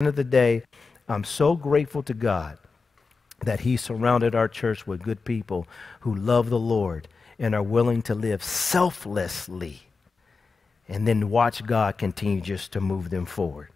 end of the day, I'm so grateful to God that He surrounded our church with good people who love the Lord and are willing to live selflessly and then watch God continue just to move them forward.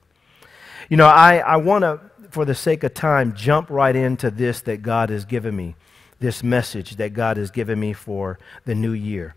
You know, I, I want to, for the sake of time, jump right into this that God has given me, this message that God has given me for the new year.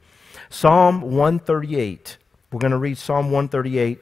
Psalm 138. We're going to read Psalm 138,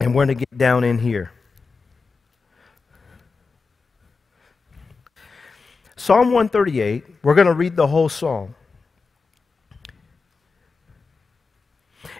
and we're going to get down in here. Psalm 138, we're going to read the whole psalm.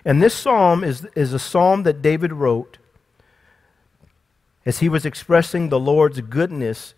And this psalm is, is a psalm that David wrote as he was expressing the Lord's goodness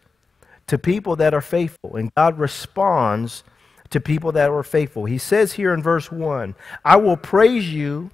to people that are faithful. And God responds to people that are faithful. He says here in verse 1 I will praise you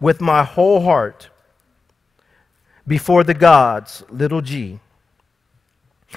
with my whole heart before the gods, little g.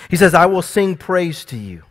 He says, I will sing praise to you.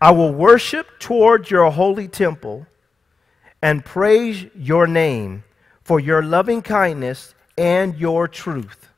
I will worship toward your holy temple and praise your name for your loving kindness and your truth.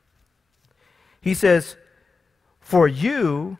He says, For you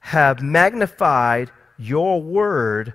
have magnified your word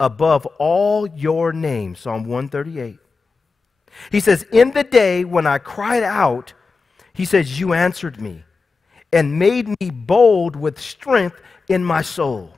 above all your name. Psalm 138. He says, In the day when I cried out, he says, You answered me and made me bold with strength in my soul.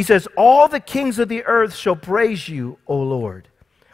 He says, All the kings of the earth shall praise you, O Lord,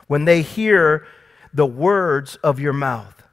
when they hear the words of your mouth.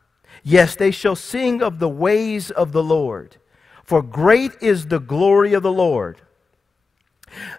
Yes, they shall sing of the ways of the Lord, for great is the glory of the Lord.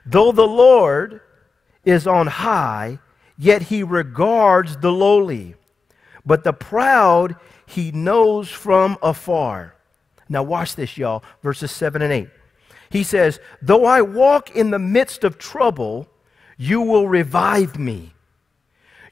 Though the Lord is on high, yet he regards the lowly, but the proud he knows from afar. Now, watch this, y'all, verses 7 and 8. He says, Though I walk in the midst of trouble, you will revive me.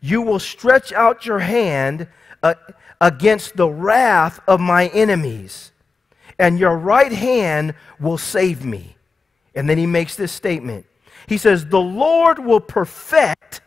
You will stretch out your hand uh, against the wrath of my enemies, and your right hand will save me. And then he makes this statement. He says, The Lord will perfect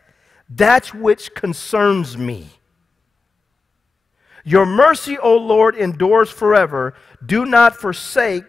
that which concerns me. Your mercy, O Lord, endures forever. Do not forsake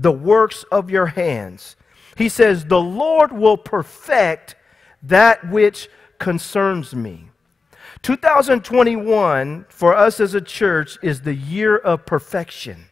the works of your hands. He says, The Lord will perfect that which concerns me. 2021 for us as a church is the year of perfection.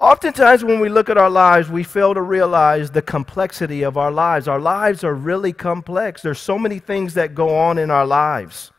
Oftentimes, when we look at our lives, we fail to realize the complexity of our lives. Our lives are really complex. There's so many things that go on in our lives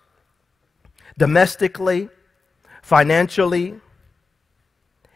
domestically, financially,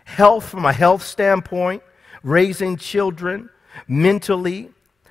health from a health standpoint, raising children, mentally,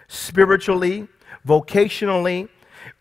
spiritually, vocationally.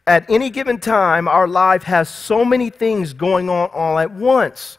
At any given time, our life has so many things going on all at once.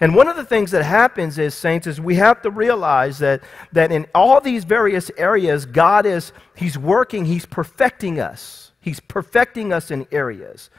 And one of the things that happens is, saints, is we have to realize that, that in all these various areas, God is, He's working, He's perfecting us. He's perfecting us in areas.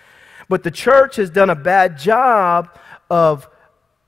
But the church has done a bad job of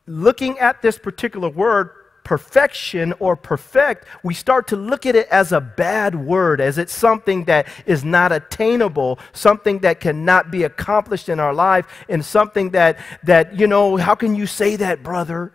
looking at this particular word, perfection or perfect, we start to look at it as a bad word, as it's something that is not attainable, something that cannot be accomplished in our life, and something that, that you know, how can you say that, brother?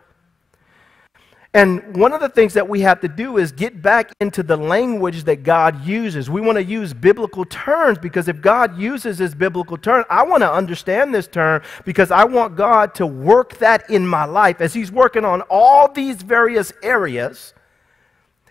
And one of the things that we have to do is get back into the language that God uses. We want to use biblical terms because if God uses his biblical term, I want to understand this term because I want God to work that in my life as He's working on all these various areas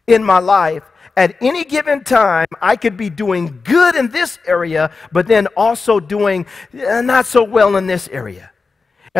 in my life. At any given time, I could be doing good in this area, but then also doing eh, not so well in this area.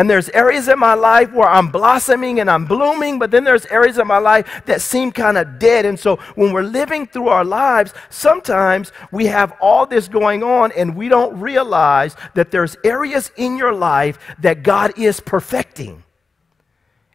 And there's areas in my life where I'm blossoming and I'm blooming, but then there's areas in my life that seem kind of dead. And so when we're living through our lives, sometimes we have all this going on and we don't realize that there's areas in your life that God is perfecting.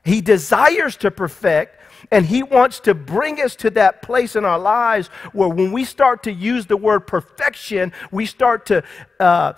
He desires to perfect, and He wants to bring us to that place in our lives where when we start to use the word perfection, we start to uh,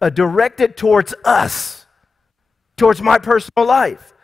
uh, direct it towards us towards my personal life.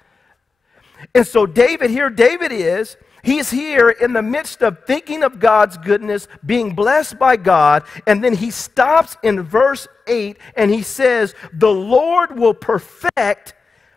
And so, David, here David is, he's here in the midst of thinking of God's goodness, being blessed by God, and then he stops in verse 8 and he says, The Lord will perfect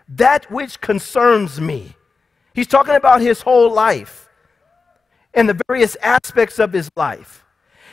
that which concerns me. He's talking about his whole life and the various aspects of his life.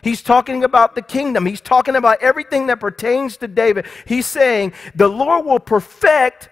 He's talking about the kingdom. He's talking about everything that pertains to David. He's saying, The Lord will perfect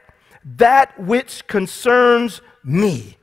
that which concerns me.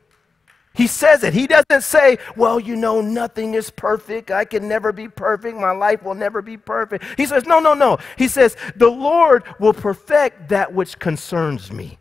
He says it. He doesn't say, Well, you know, nothing is perfect. I can never be perfect. My life will never be perfect. He says, No, no, no. He says, The Lord will perfect that which concerns me.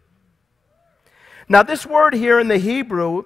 Now, this word here in the Hebrew,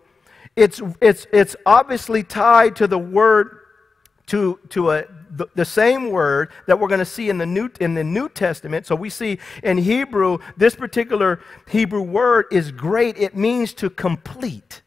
it's, it's, it's obviously tied to the word to, to a, the, the same word that we're going to see in the, New, in the New Testament. So we see in Hebrew, this particular Hebrew word is great. It means to complete.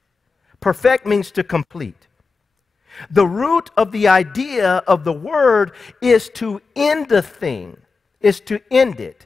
Perfect means to complete. The root of the idea of the word is to end a thing, is to end it.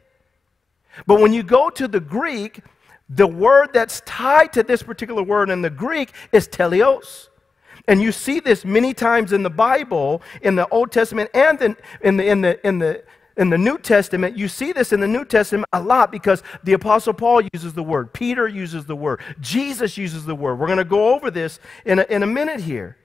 But when you go to the Greek, the word that's tied to this particular word in the Greek is teleios. And you see this many times in the Bible, in the Old Testament and in, in, the, in, the, in, the, in the New Testament. You see this in the New Testament a lot because the Apostle Paul uses the word, Peter uses the word, Jesus uses the word. We're going to go over this in a, in a minute here.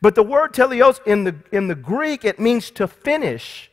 But the word teleios in the, in the Greek, it means to finish,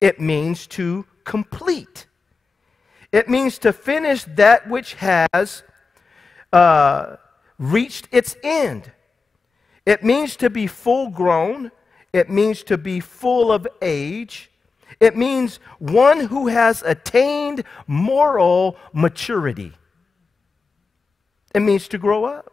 it means to complete. It means to finish that which has uh, reached its end. It means to be full grown, it means to be full of age. It means one who has attained moral maturity. It means to grow up.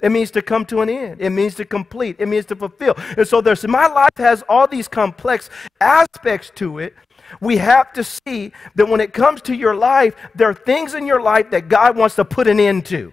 It means to come to an end. It means to complete. It means to fulfill. And so there's my life has all these complex aspects to it. We have to see that when it comes to your life, there are things in your life that God wants to put an end to.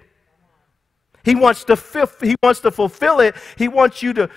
He wants to, he wants to fulfill it. He wants you to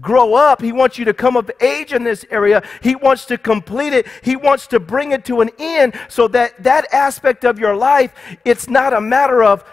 grow up. He wants you to come of age in this area. He wants to complete it. He wants to bring it to an end so that that aspect of your life, it's not a matter of,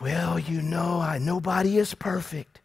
well, you know, I, nobody is perfect.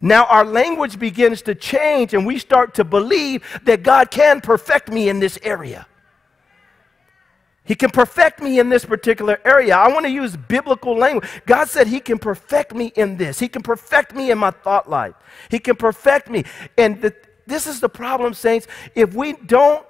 Now our language begins to change and we start to believe that God can perfect me in this area. He can perfect me in this particular area. I want to use biblical language. God said He can perfect me in this. He can perfect me in my thought life. He can perfect me. And the, this is the problem, saints. If we don't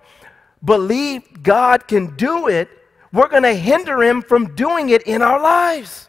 believe God can do it, we're going to hinder Him from doing it in our lives.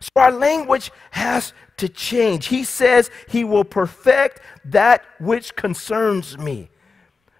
So our language has to change. He says He will perfect that which concerns me.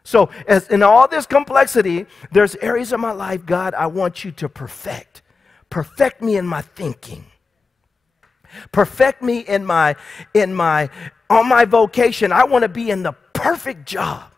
So, as in all this complexity, there's areas of my life, God, I want you to perfect. Perfect me in my thinking. Perfect me in my in my on my vocation. I want to be in the perfect job.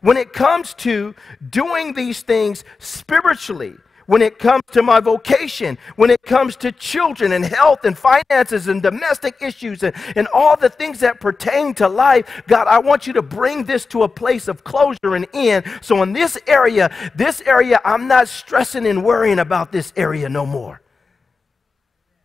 When it comes to doing these things spiritually, when it comes to my vocation, when it comes to children and health and finances and domestic issues and, and all the things that pertain to life, God, I want you to bring this to a place of closure and end. So in this area, this area, I'm not stressing and worrying about this area no more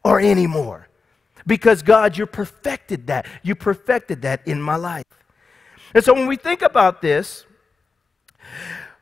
or anymore. Because God, you perfected that. You perfected that in my life. And so when we think about this,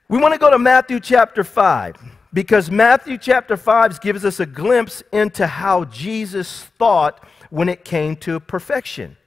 we want to go to Matthew chapter 5. Because Matthew chapter 5 gives us a glimpse into how Jesus thought when it came to perfection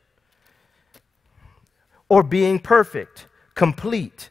or being perfect, complete,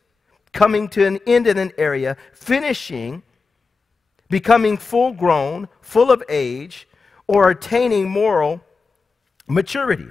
coming to an end in an area, finishing, becoming full grown, full of age, or attaining moral maturity.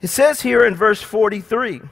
It says here in verse 43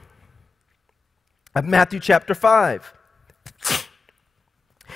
of Matthew chapter 5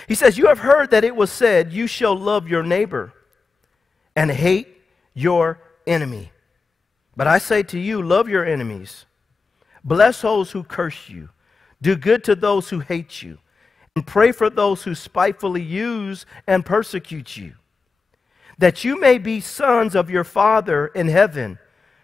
he says, You have heard that it was said, You shall love your neighbor and hate your enemy. But I say to you, love your enemies, bless those who curse you, do good to those who hate you, and pray for those who spitefully use and persecute you, that you may be sons of your Father in heaven.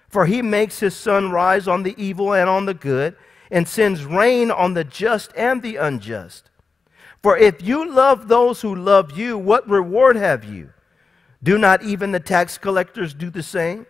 For he makes his sun rise on the evil and on the good, and sends rain on the just and the unjust. For if you love those who love you, what reward have you? Do not even the tax collectors do the same?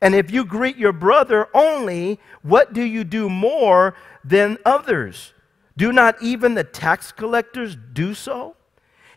And if you greet your brother only, what do you do more than others? Do not even the tax collectors do so?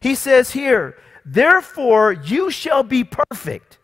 He says here, Therefore you shall be perfect,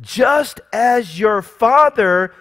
just as your Father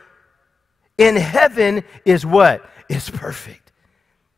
in heaven is what? Is perfect.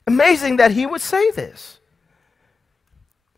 Amazing that he would say this.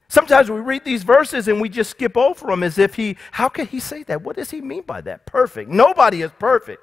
Sometimes we read these verses and we just skip over them as if he, how can he say that? What does he mean by that? Perfect. Nobody is perfect.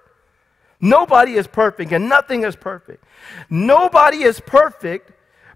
Nobody is perfect and nothing is perfect. Nobody is perfect,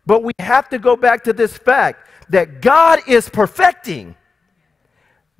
but we have to go back to this fact that God is perfecting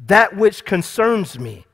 that which concerns me.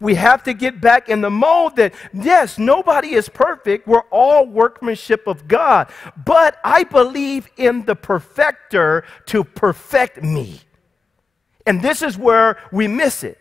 We have to get back in the mode that, yes, nobody is perfect. We're all workmanship of God. But I believe in the perfecter to perfect me. And this is where we miss it.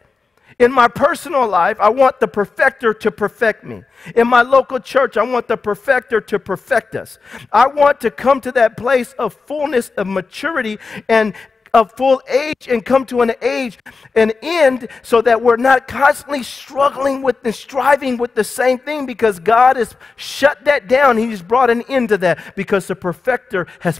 In my personal life, I want the perfecter to perfect me. In my local church, I want the perfecter to perfect us. I want to come to that place of fullness of maturity and of full age and come to an age, an end, so that we're not constantly struggling with and striving with the same thing because God has shut that down. He's brought an end to that because the perfecter has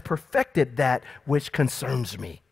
perfected that which concerns me.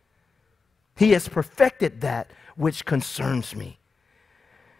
He has perfected that which concerns me.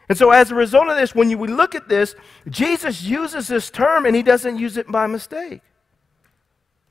And so, as a result of this, when you, we look at this, Jesus uses this term and he doesn't use it by mistake.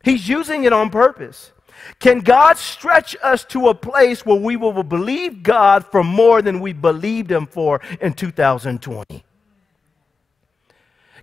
He's using it on purpose. Can God stretch us to a place where we will believe God for more than we believed Him for in 2020?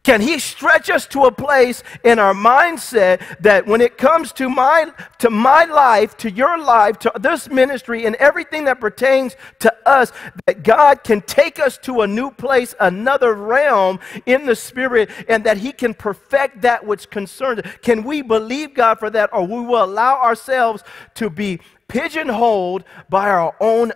Can He stretch us to a place in our mindset that when it comes to my, to my life, to your life, to this ministry, and everything that pertains to us, that God can take us to a new place, another realm in the Spirit, and that He can perfect that which concerns us? Can we believe God for that, or we will allow ourselves to be pigeonholed by our own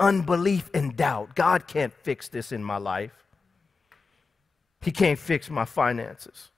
unbelief and doubt? God can't fix this in my life. He can't fix my finances.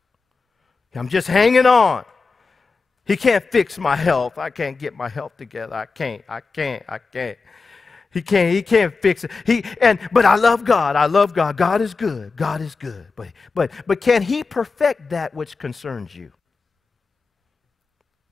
I'm just hanging on. He can't fix my health. I can't get my health together. I can't. I can't. I can't. He can't, he can't fix it. He and but I love God. I love God. God is good. God is good. But but but can he perfect that which concerns you?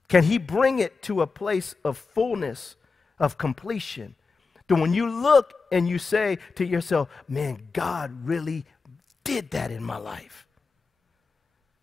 Can he bring it to a place of fullness, of completion? That when you look and you say to yourself, man, God really did that in my life.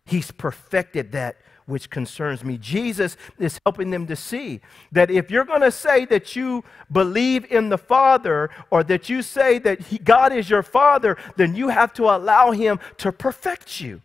He's perfected that which concerns me. Jesus is helping them to see that if you're going to say that you believe in the Father or that you say that he, God is your Father, then you have to allow Him to perfect you.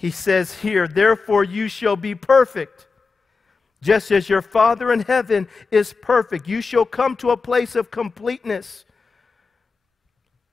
He says here, therefore you shall be perfect. Just as your Father in heaven is perfect, you shall come to a place of completeness.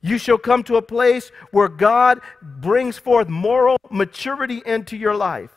You shall come to a place where God brings forth moral maturity into your life.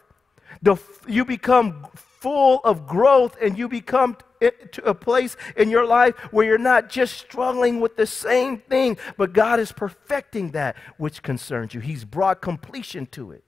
The, you become full of growth and you become to a place in your life where you're not just struggling with the same thing, but God is perfecting that which concerns you. He's brought completion to it.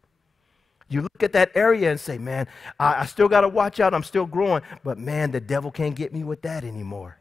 You look at that area and say, man, I, I still got to watch out. I'm still growing. But man, the devil can't get me with that anymore.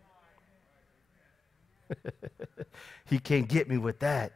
he can't get me with that.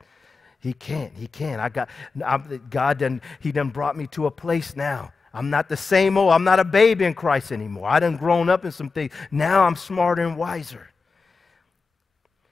He can't. He can't. I got I'm, God done. He done brought me to a place now. I'm not the same old. I'm not a baby in Christ anymore. I done grown up in some things. Now I'm smarter and wiser.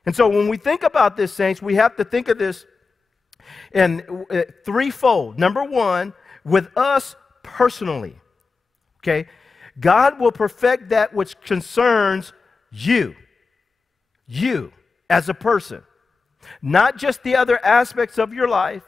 And so when we think about this, saints, we have to think of this in uh, threefold. Number one, with us personally. Okay, God will perfect that which concerns you. You as a person. Not just the other aspects of your life,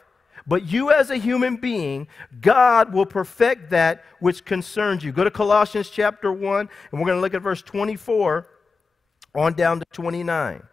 but you as a human being, God will perfect that which concerns you. Go to Colossians chapter 1, and we're going to look at verse 24 on down to 29.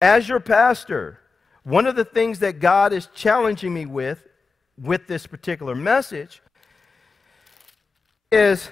As your pastor, one of the things that God is challenging me with, with this particular message, is,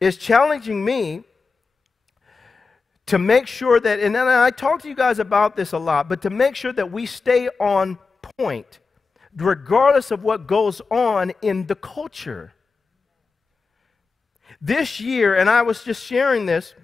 is challenging me to make sure that, and I talk to you guys about this a lot, but to make sure that we stay on point, regardless of what goes on in the culture. This year, and I was just sharing this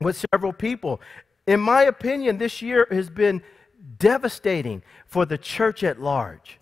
with several people, in my opinion, this year has been devastating for the church at large.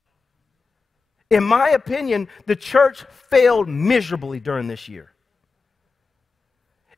In my opinion, the church failed miserably during this year.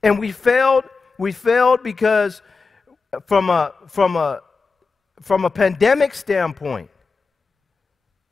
And we failed, we failed because from a from a from a pandemic standpoint,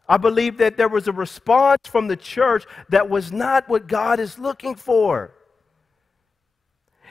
I believe that there was a response from the church that was not what God is looking for.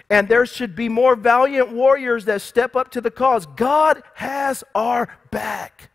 And there should be more valiant warriors that step up to the cause. God has our back.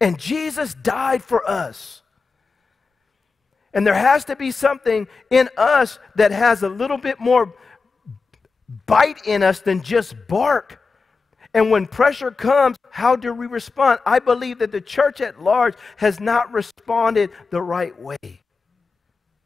And Jesus died for us. And there has to be something in us that has a little bit more bite in us than just bark. And when pressure comes, how do we respond? I believe that the church at large has not responded the right way.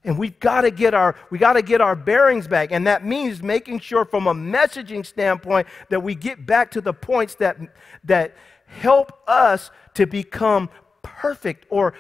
And we've got to get our we got to get our bearings back. And that means making sure from a messaging standpoint that we get back to the points that that help us to become perfect or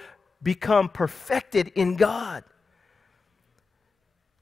become perfected in God.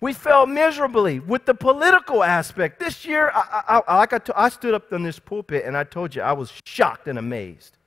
We fell miserably with the political aspect. This year, I, I, like I, t- I stood up in this pulpit and I told you I was shocked and amazed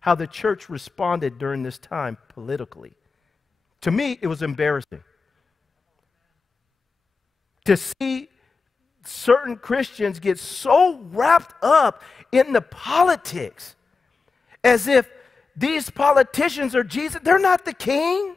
how the church responded during this time politically. To me, it was embarrassing to see certain Christians get so wrapped up in the politics as if these politicians are Jesus. They're not the king.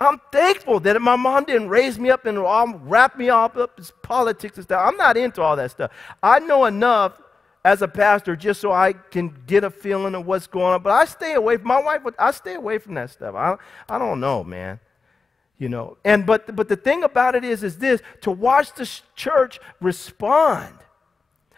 I'm thankful that my mom didn't raise me up and wrap me up in politics and stuff. I'm not into all that stuff. I know enough as a pastor just so I can get a feeling of what's going on. But I stay away. My wife, I stay away from that stuff. I, I don't know, man. You know. And but but the thing about it is, is this: to watch the church respond,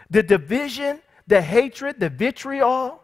the division, the hatred, the vitriol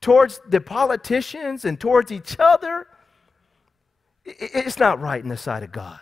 towards the politicians and towards each other it's not right in the sight of God.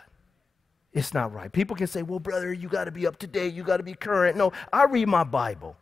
It's not right. People can say, well, brother, you got to be up to date. You got to be current. No, I read my Bible.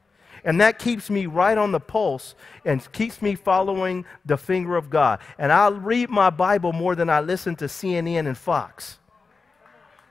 And that keeps me right on the pulse and keeps me following the finger of God. And I read my Bible more than I listen to CNN and Fox.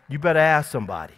You better ask somebody.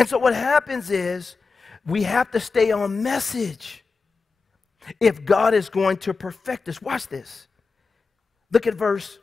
And so what happens is we have to stay on message if God is going to perfect us. Watch this. Look at verse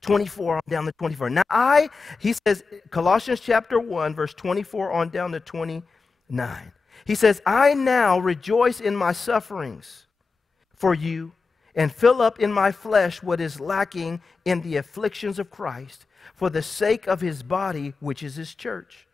24 on down to 24. Now, I, he says, Colossians chapter 1, verse 24 on down to 29. He says, I now rejoice in my sufferings for you and fill up in my flesh what is lacking in the afflictions of Christ for the sake of his body, which is his church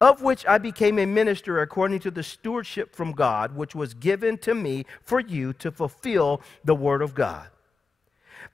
of which I became a minister according to the stewardship from God, which was given to me for you to fulfill the word of God.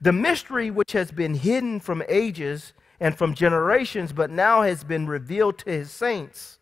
The mystery which has been hidden from ages and from generations, but now has been revealed to his saints.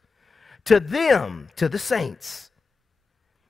To them, to the saints,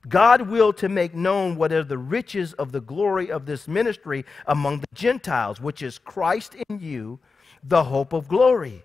God willed to make known what are the riches of the glory of this ministry among the Gentiles, which is Christ in you, the hope of glory.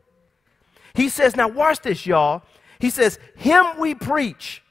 He says, now watch this, y'all. He says, Him we preach,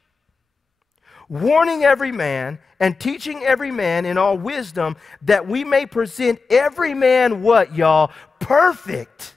warning every man and teaching every man in all wisdom, that we may present every man what, y'all? Perfect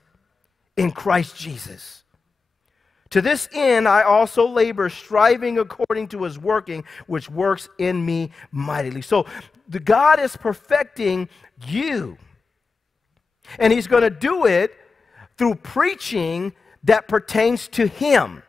in Christ Jesus. To this end, I also labor, striving according to his working, which works in me mightily. So, the God is perfecting you. And he's going to do it through preaching that pertains to him.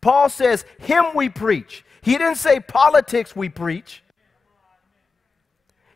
Paul says, Him we preach. He didn't say politics we preach.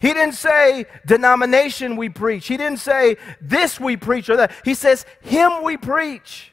He didn't say denomination we preach. He didn't say this we preach or that. He says, Him we preach.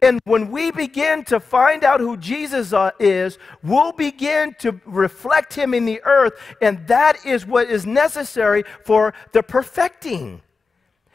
And when we begin to find out who Jesus uh, is, we'll begin to reflect Him in the earth, and that is what is necessary for the perfecting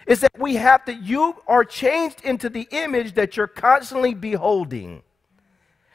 is that we have to, you are changed into the image that you're constantly beholding.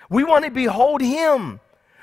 We want to behold Him.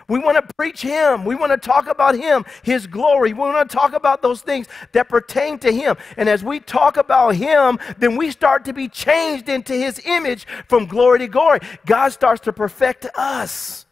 We want to preach Him. We want to talk about Him, His glory. We want to talk about those things that pertain to Him. And as we talk about Him, then we start to be changed into His image from glory to glory. God starts to perfect us.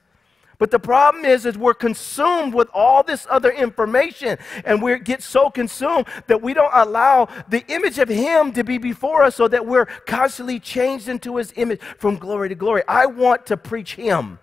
But the problem is, is we're consumed with all this other information, and we get so consumed that we don't allow the image of Him to be before us, so that we're constantly changed into His image from glory to glory. I want to preach Him.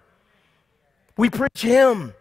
We preach Him.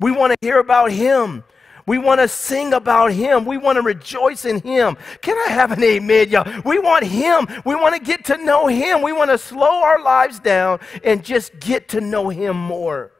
We want to hear about Him. We want to sing about Him. We want to rejoice in Him. Can I have an amen, y'all? We want Him. We want to get to know Him. We want to slow our lives down and just get to know Him more.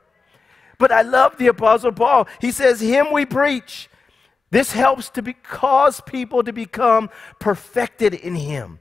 But I love the Apostle Paul. He says, Him we preach. This helps to be, cause people to become perfected in Him.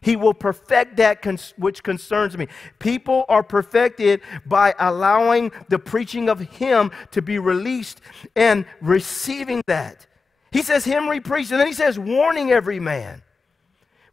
He will perfect that which concerns me. People are perfected by allowing the preaching of Him to be released and receiving that. He says, Him repreach, and then he says, warning every man.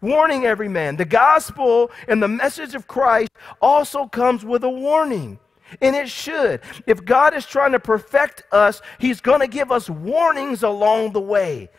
Warning every man. The gospel and the message of Christ also comes with a warning. And it should. If God is trying to perfect us, He's going to give us warnings along the way.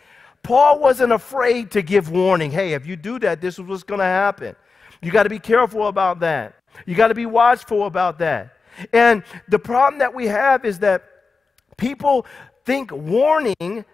Paul wasn't afraid to give warning. Hey, if you do that, this is what's going to happen. You got to be careful about that. You got to be watchful about that. And the problem that we have is that people think warning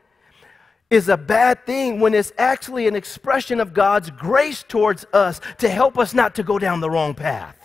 is a bad thing when it's actually an expression of God's grace towards us to help us not to go down the wrong path.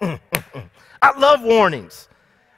Mm, mm, mm. I love warnings.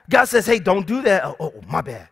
God says, hey, don't do that. Oh, oh my bad.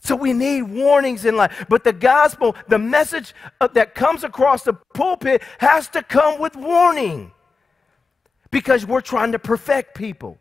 So we need warnings in life. But the gospel, the message uh, that comes across the pulpit has to come with warning because we're trying to perfect people.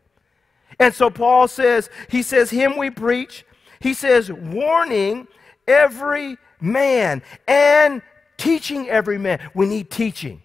And so Paul says, he says, Him we preach. He says, warning every man and teaching every man. We need teaching.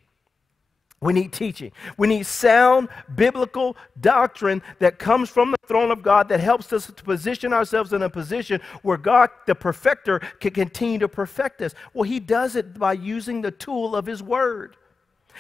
We need teaching. We need sound biblical doctrine that comes from the throne of God that helps us to position ourselves in a position where God, the perfecter, can continue to perfect us. Well, He does it by using the tool of His Word.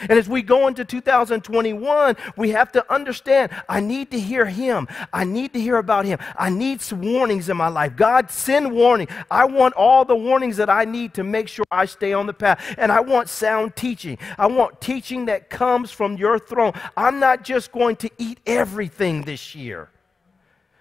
And as we go into 2021, we have to understand I need to hear Him. I need to hear about Him. I need warnings in my life. God, send warning. I want all the warnings that I need to make sure I stay on the path. And I want sound teaching. I want teaching that comes from your throne. I'm not just going to eat everything this year.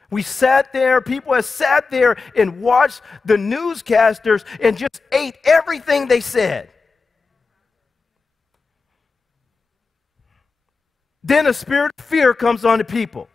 We sat there, people have sat there and watched the newscasters and just ate everything they said. Then a spirit of fear comes on the people.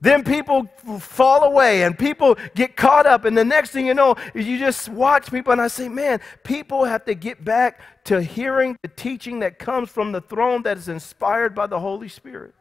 Then people fall away and people get caught up. And the next thing you know, you just watch people. And I say, man, people have to get back to hearing the teaching that comes from the throne that is inspired by the Holy Spirit.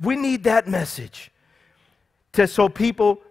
We need that message to, so people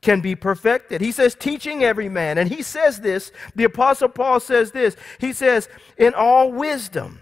can be perfected. He says, teaching every man. And he says this, the Apostle Paul says this. He says, in all wisdom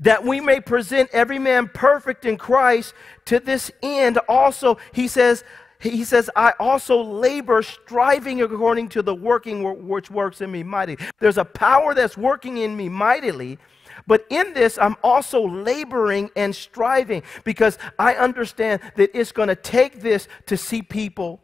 that we may present every man perfect in Christ to this end also. He says he says I also labor striving according to the working which works in me mightily. There's a power that's working in me mightily but in this I'm also laboring and striving because I understand that it's going to take this to see people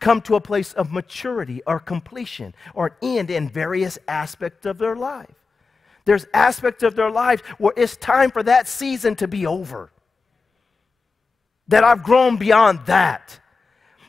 come to a place of maturity or completion or end in various aspects of their life there's aspects of their lives where it's time for that season to be over. That I've grown beyond that.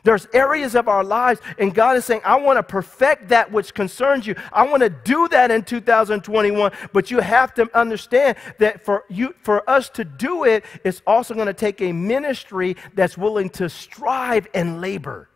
There's areas of our lives, and God is saying, I want to perfect that which concerns you. I want to do that in 2021, but you have to understand that for, you, for us to do it, it's also going to take a ministry that's willing to strive and labor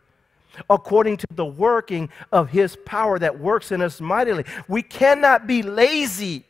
according to the working of His power that works in us mightily. We cannot be lazy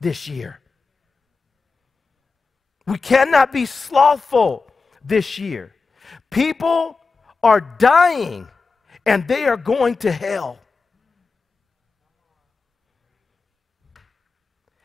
this year. We cannot be slothful this year. People are dying and they are going to hell.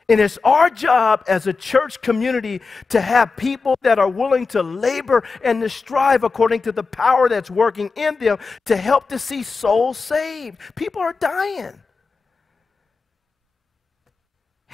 And it's our job as a church community to have people that are willing to labor and to strive according to the power that's working in them to help to see souls saved. People are dying.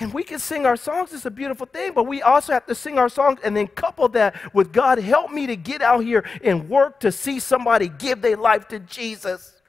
And we can sing our songs, it's a beautiful thing, but we also have to sing our songs and then couple that with God, help me to get out here and work to see somebody give their life to Jesus.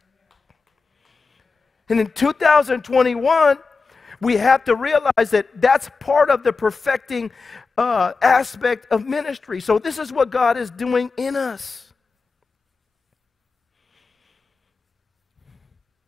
And in 2021, we have to realize that that's part of the perfecting uh, aspect of ministry. So, this is what God is doing in us.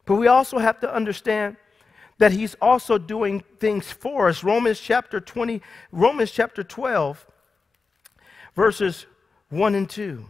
But we also have to understand that he's also doing things for us. Romans chapter 20, Romans chapter 12, verses 1 and 2.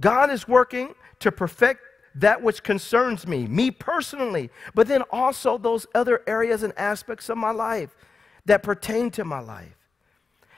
God is working to perfect that which concerns me, me personally, but then also those other areas and aspects of my life that pertain to my life.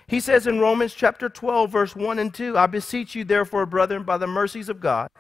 He says in Romans chapter 12, verse 1 and 2, I beseech you, therefore, brethren, by the mercies of God,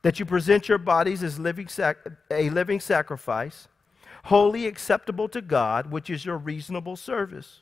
that you present your bodies as living a living sacrifice, holy, acceptable to God, which is your reasonable service.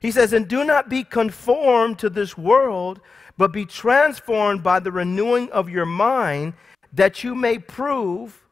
He says, And do not be conformed to this world, but be transformed by the renewing of your mind, that you may prove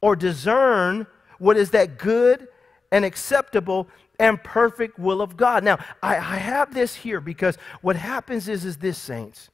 or discern what is that good and acceptable and perfect will of God. Now, I, I have this here because what happens is, is this, saints.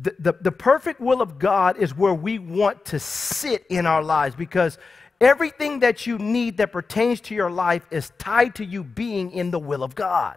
The, the, the perfect will of God is where we want to sit in our lives because everything that you need that pertains to your life is tied to you being in the will of God.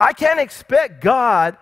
I can't expect God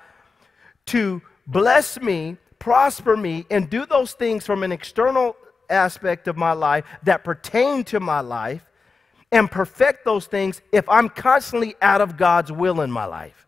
to bless me, prosper me, and do those things from an external aspect of my life that pertain to my life and perfect those things if I'm constantly out of God's will in my life.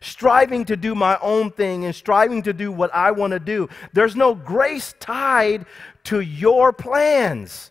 Striving to do my own thing and striving to do what I want to do. There's no grace tied to your plans.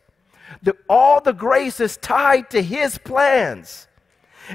The, all the grace is tied to His plans.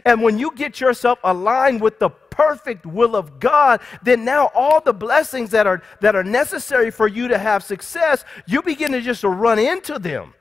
And when you get yourself aligned with the perfect will of God, then now all the blessings that are, that are necessary for you to have success, you begin to just run into them.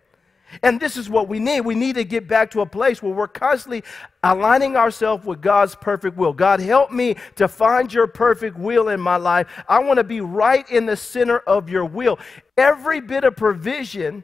And this is what we need. We need to get back to a place where we're constantly aligning ourselves with God's perfect will. God, help me to find your perfect will in my life. I want to be right in the center of your will. Every bit of provision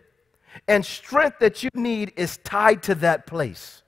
and strength that you need is tied to that place.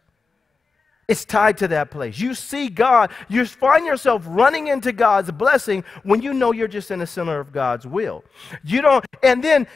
It's tied to that place. You see God, you find yourself running into God's blessing when you know you're just in the center of God's will. You don't, and then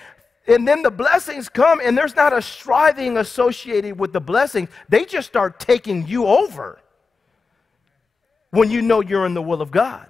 and then the blessings come and there's not a striving associated with the blessings. They just start taking you over when you know you're in the will of God.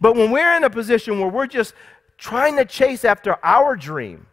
But when we're in a position where we're just trying to chase after our dream,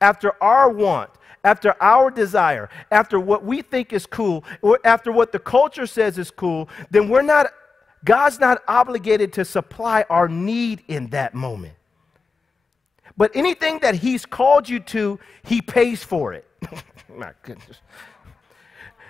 after our want, after our desire, after what we think is cool, after what the culture says is cool, then we're not, God's not obligated to supply our need in that moment. But anything that He's called you to, He pays for it. My goodness.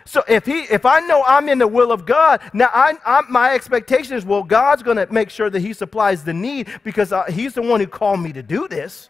So if he, if I know I'm in the will of God, now I, I, my expectation is, well, God's going to make sure that He supplies the need because uh, He's the one who called me to do this.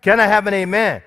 Can I have an amen?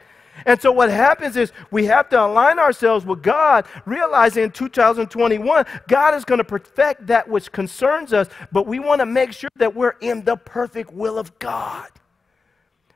And so what happens is we have to align ourselves with God, realizing in 2021, God is going to perfect that which concerns us, but we want to make sure that we're in the perfect will of God.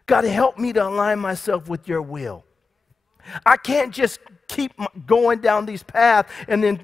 God, help me to align myself with your will. I can't just keep going down these paths and then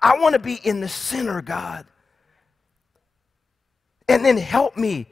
I want to be in the center, God. And then help me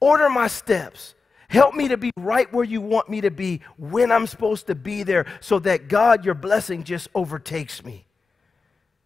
order my steps. Help me to be right where you want me to be when I'm supposed to be their so that God, your blessing just overtakes me.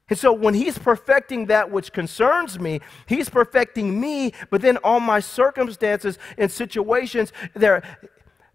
And so when he's perfecting that which concerns me, he's perfecting me, but then all my circumstances and situations, there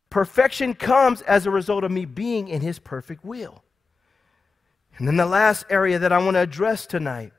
perfection comes as a result of me being in his perfect will. And then the last area that I want to address tonight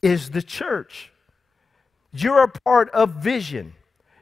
is the church. You're a part of vision.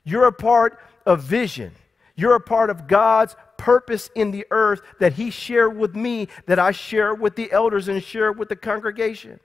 You're a part of vision. You're a part of God's purpose in the earth that He shared with me, that I share with the elders and share with the congregation.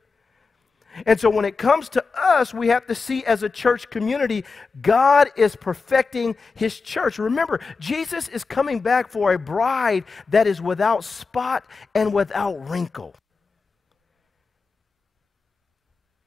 And so when it comes to us, we have to see as a church community, God is perfecting his church. Remember, Jesus is coming back for a bride that is without spot and without wrinkle.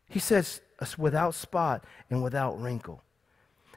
He says, without spot and without wrinkle.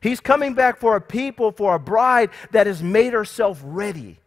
He's coming back for a people, for a bride that has made herself ready.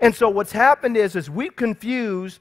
And so what's happened is, is we've confused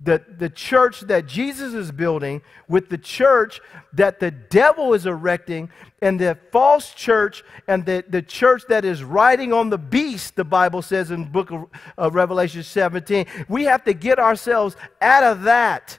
the, the church that Jesus is building with the church that the devil is erecting and the false church and the, the church that is riding on the beast, the Bible says in book of, of Revelation 17. We have to get ourselves out of that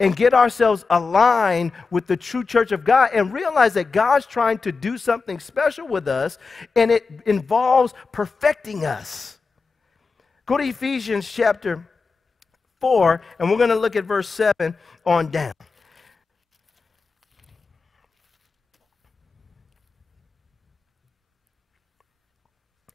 and get ourselves aligned with the true church of God and realize that God's trying to do something special with us and it involves perfecting us. Go to Ephesians chapter 4, and we're going to look at verse 7 on down.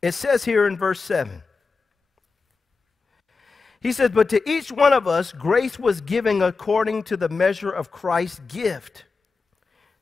It says here in verse 7 he says, But to each one of us, grace was given according to the measure of Christ's gift.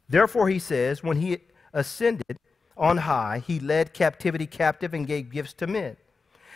Therefore, he says, when he ascended on high, he led captivity captive and gave gifts to men.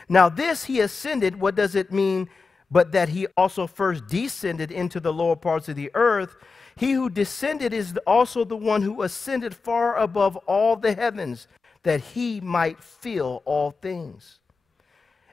Now, this he ascended, what does it mean? But that he also first descended into the lower parts of the earth. He who descended is also the one who ascended far above all the heavens, that he might fill all things.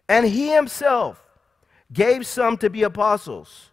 And he himself gave some to be apostles,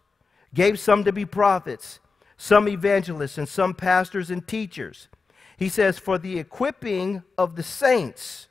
gave some to be prophets, some evangelists, and some pastors and teachers. He says, for the equipping of the saints,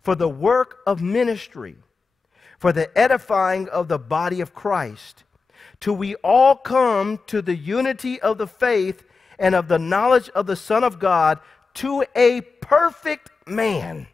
for the work of ministry, for the edifying of the body of Christ, till we all come to the unity of the faith and of the knowledge of the Son of God, to a perfect man,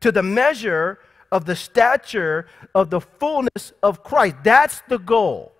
to the measure of the stature of the fullness of Christ. That's the goal.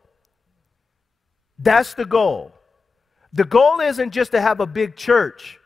That's the goal. The goal isn't just to have a big church.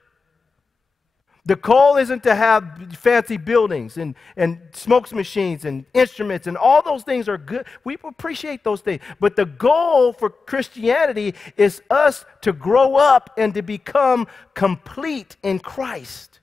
The goal isn't to have fancy buildings and, and smokes machines and instruments, and all those things are good. We appreciate those things. But the goal for Christianity is us to grow up and to become complete in Christ.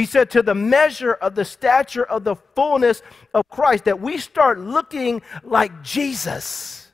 He said, to the measure of the stature of the fullness of Christ, that we start looking like Jesus.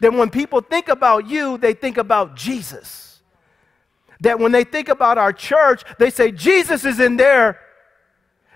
That when people think about you, they think about Jesus. That when they think about our church, they say, Jesus is in there,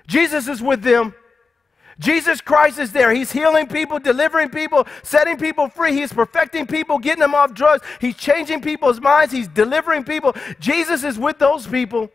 Jesus is with them. Jesus Christ is there. He's healing people, delivering people, setting people free. He's perfecting people, getting them off drugs. He's changing people's minds. He's delivering people. Jesus is with those people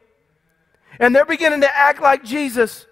and they're beginning to act like Jesus.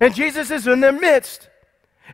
And Jesus is in their midst.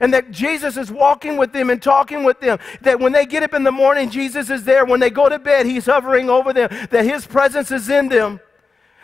And that Jesus is walking with them and talking with them. That when they get up in the morning, Jesus is there. When they go to bed, He's hovering over them. That His presence is in them.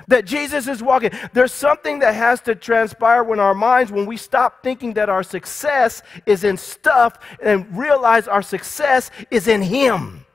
That Jesus is walking. There's something that has to transpire when our minds when we stop thinking that our success is in stuff and realize our success is in Him.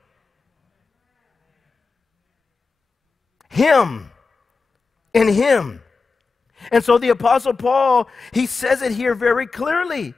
Him in him. And so the Apostle Paul, he says it here very clearly.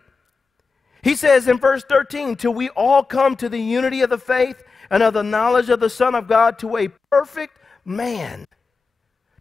He says in verse 13, till we all come to the unity of the faith and of the knowledge of the Son of God, to a perfect man,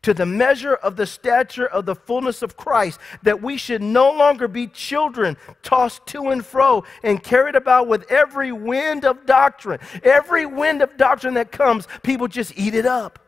to the measure of the stature of the fullness of Christ, that we should no longer be children tossed to and fro and carried about with every wind of doctrine. Every wind of doctrine that comes, people just eat it up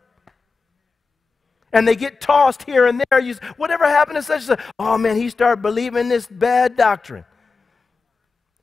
and they get tossed here and there. You, whatever happened to such a, oh man, he started believing this bad doctrine.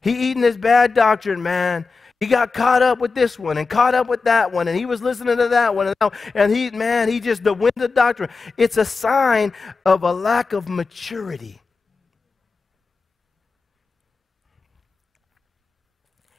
He eating this bad doctrine, man. He got caught up with this one and caught up with that one, and he was listening to that one, and, and he, man, he just the wind of doctrine. It's a sign of a lack of maturity.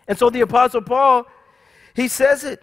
And so the Apostle Paul, he says it.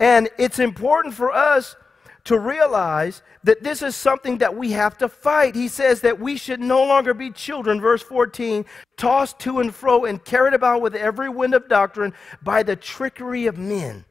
And it's important for us to realize that this is something that we have to fight. He says that we should no longer be children, verse 14, tossed to and fro and carried about with every wind of doctrine by the trickery of men,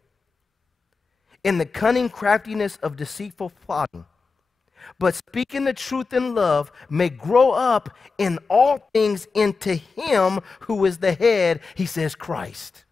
in the cunning craftiness of deceitful plotting. But speaking the truth in love may grow up in all things into Him who is the head, he says, Christ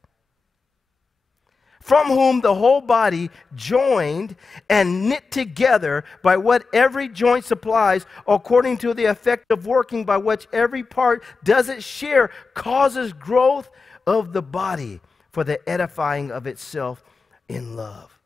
from whom the whole body, joined and knit together by what every joint supplies, according to the effect of working by which every part does its share, causes growth of the body for the edifying of itself in love.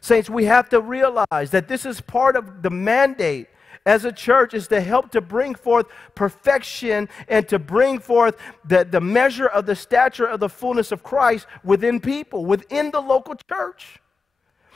Saints, we have to realize that this is part of the mandate as a church is to help to bring forth perfection and to bring forth the, the measure of the stature of the fullness of Christ within people, within the local church.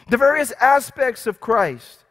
The various aspects of Christ,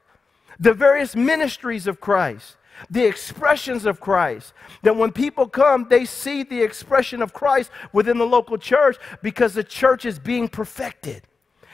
the various ministries of Christ, the expressions of Christ. That when people come, they see the expression of Christ within the local church because the church is being perfected.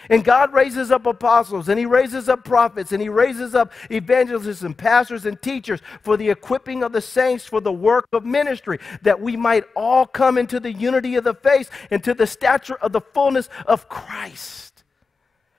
And God raises up apostles and He raises up prophets and He raises up evangelists and pastors and teachers for the equipping of the saints for the work of ministry, that we might all come into the unity of the faith and to the stature of the fullness of Christ.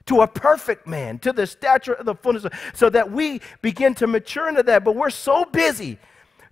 to a perfect man, to the stature of the fullness, so that we begin to mature into that. But we're so busy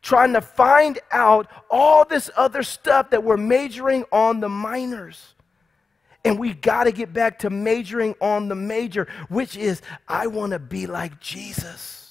trying to find out all this other stuff that we're majoring on the minors. And we got to get back to majoring on the major, which is I want to be like Jesus.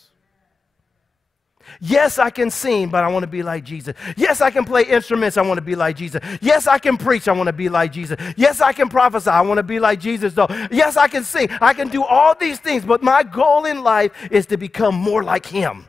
Yes, I can sing, but I want to be like Jesus. Yes, I can play instruments. I want to be like Jesus. Yes, I can preach. I want to be like Jesus. Yes, I can prophesy. I want to be like Jesus, though. Yes, I can sing. I can do all these things, but my goal in life is to become more like Him.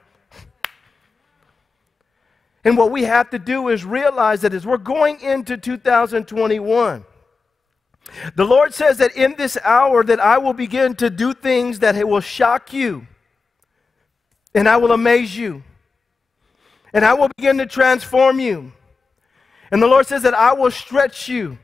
And what we have to do is realize that as we're going into 2021, the Lord says that in this hour that I will begin to do things that will shock you and I will amaze you and I will begin to transform you. And the Lord says that I will stretch you,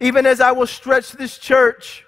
even as I will stretch this church.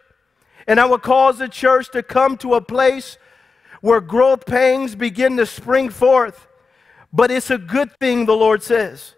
And I will cause the church to come to a place where growth pains begin to spring forth. But it's a good thing, the Lord says,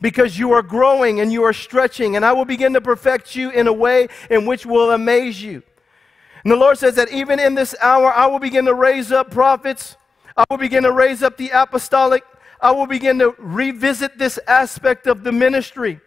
because you are growing and you are stretching, and I will begin to perfect you in a way in which will amaze you. And the Lord says that even in this hour, I will begin to raise up prophets, I will begin to raise up the apostolic, I will begin to revisit this aspect of the ministry.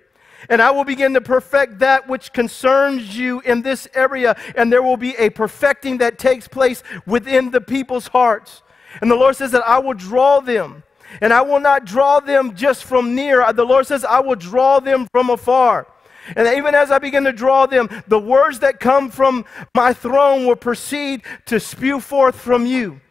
And I will begin to perfect that which concerns you in this area. And there will be a perfecting that takes place within the people's hearts. And the Lord says that I will draw them. And I will not draw them just from near. Uh, the Lord says, I will draw them from afar. And even as I begin to draw them, the words that come from my throne will proceed to spew forth from you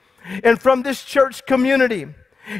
and from this church community.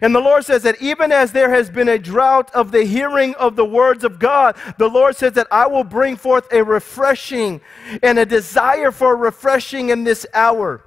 And the Lord says that even as there has been a drought of the hearing of the words of God, the Lord says that I will bring forth a refreshing and a desire for refreshing in this hour.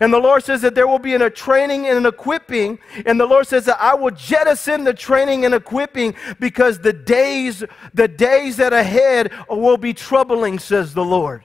And the Lord says that there will be a training and an equipping. And the Lord says that I will jettison the training and equipping because the days, the days that ahead will be troubling, says the Lord.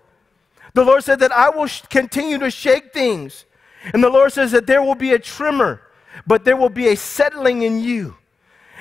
The Lord said that I will continue to shake things. And the Lord says that there will be a tremor but there will be a settling in you.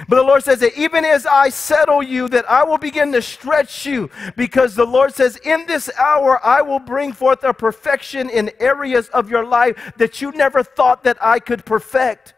But the Lord says that even as I settle you, that I will begin to stretch you because the Lord says, in this hour, I will bring forth a perfection in areas of your life that you never thought that I could perfect.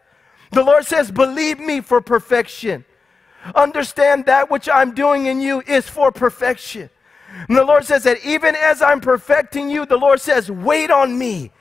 The Lord says, believe me for perfection. Understand that which I'm doing in you is for perfection. And the Lord says that even as I'm perfecting you, the Lord says, wait on me.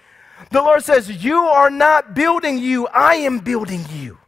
The Lord says, You are not building you, I am building you.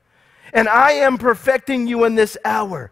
And I am perfecting you in this hour.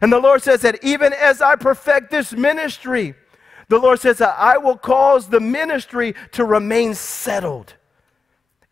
And the Lord says that even as I perfect this ministry, the Lord says that I will cause the ministry to remain settled,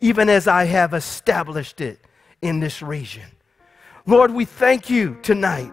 even as I have established it in this region. Lord, we thank you tonight,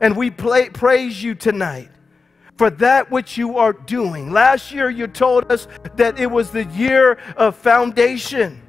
and we play, praise you tonight for that which you are doing. Last year, you told us that it was the year of foundation.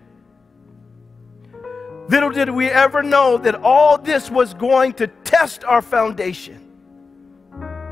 Little did we ever know that all this was going to test our foundation.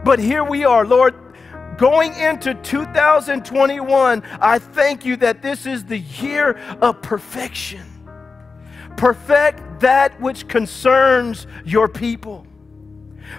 But here we are, Lord, going into 2021. I thank you that this is the year of perfection. Perfect that which concerns your people.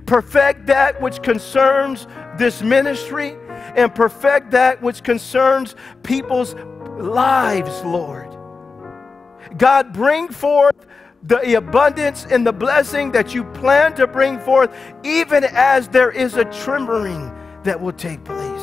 Perfect that which concerns this ministry and perfect that which concerns people's lives, Lord. God, bring forth the abundance and the blessing that you plan to bring forth, even as there is a trembling that will take place.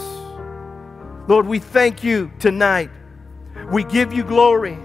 Lord, we thank you tonight. We give you glory.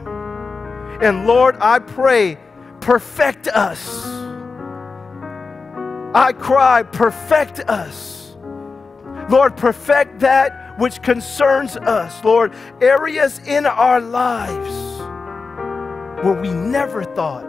And Lord, I pray, perfect us. I cry, perfect us. Lord, perfect that which concerns us. Lord, areas in our lives where we never thought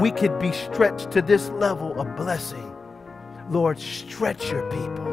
we could be stretched to this level of blessing. Lord, stretch your people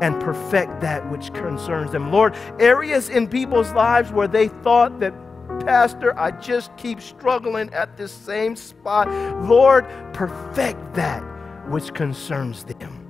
and perfect that which concerns them. Lord, areas in people's lives where they thought that, Pastor, I just keep struggling at this same spot. Lord, perfect that which concerns them.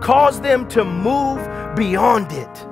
Cause them to move beyond it,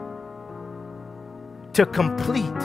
to complete,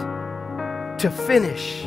to finish,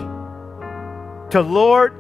to Lord,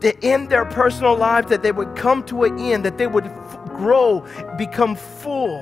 to end their personal lives, that they would come to an end, that they would grow, become full.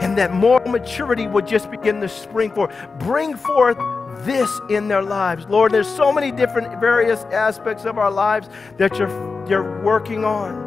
and that moral maturity would just begin to spring forth. Bring forth this in their lives. Lord, there's so many different various aspects of our lives that you're, you're working on.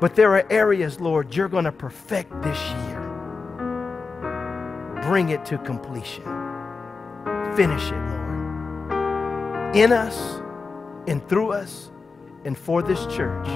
But there are areas, Lord, you're going to perfect this year. Bring it to completion. Finish it, Lord. In us and through us and for this church.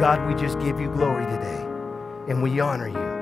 God, we just give you glory today and we honor you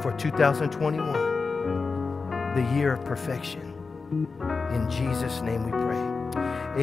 for 2021, the year of perfection. In Jesus' name we pray.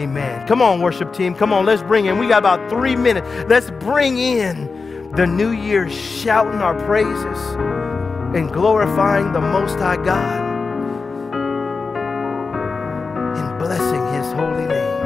Amen. Come on, worship team. Come on, let's bring in. We got about three minutes. Let's bring in the new year shouting our praises and glorifying the Most High God and blessing His holy name.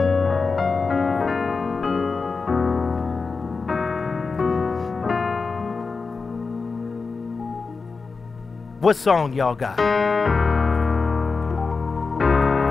What song y'all got?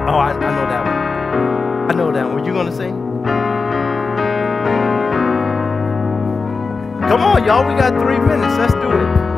Oh, I, I know that one. I know that one. You gonna sing? Come on, y'all. We got three minutes. Let's do it.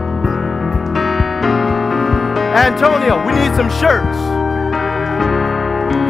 Antonio, we need some shirts.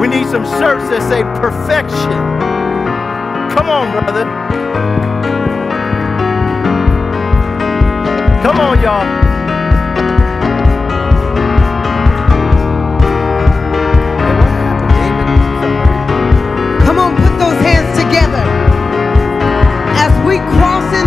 We need some shirts that say perfection. Come on, brother. Come on, y'all. Let the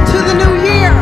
earth rejoice. Let the earth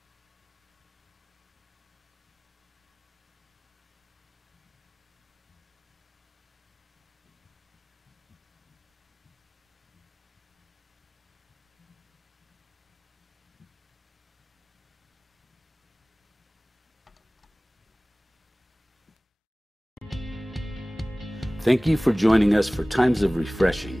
Thank you for joining us for Times of Refreshing.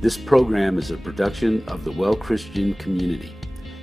This program is a production of the Well Christian Community.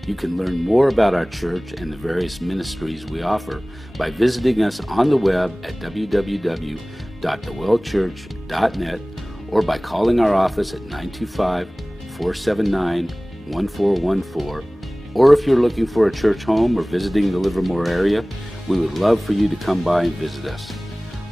You can learn more about our church and the various ministries we offer by visiting us on the web at www.thewellchurch.net or by calling our office at 925 479 1414. Or if you're looking for a church home or visiting the Livermore area, we would love for you to come by and visit us.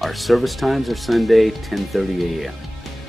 Our service times are Sunday, 10:30 a.m.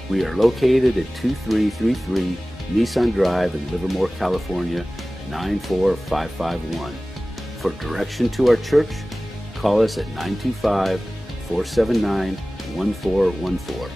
We are located at 2333 Nissen Drive in Livermore, California, 94551. For direction to our church, call us at 925 479 1414.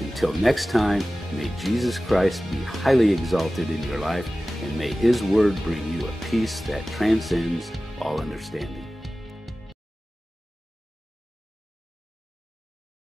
Until next time, may Jesus Christ be highly exalted in your life, and may His Word bring you a peace that transcends all understanding.